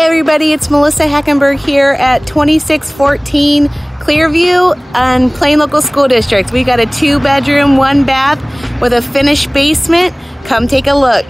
everybody. It's Melissa Hackenberg here at 2614 Clearview and Plain Local School District. We've got a two bedroom, one bath with a finished basement. Come take a look.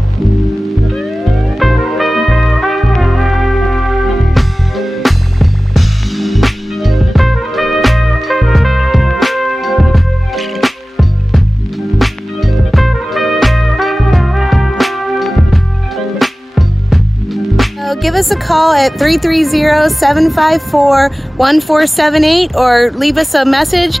Give us a call at 330-754-1478 or leave us a message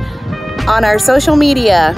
on our social media.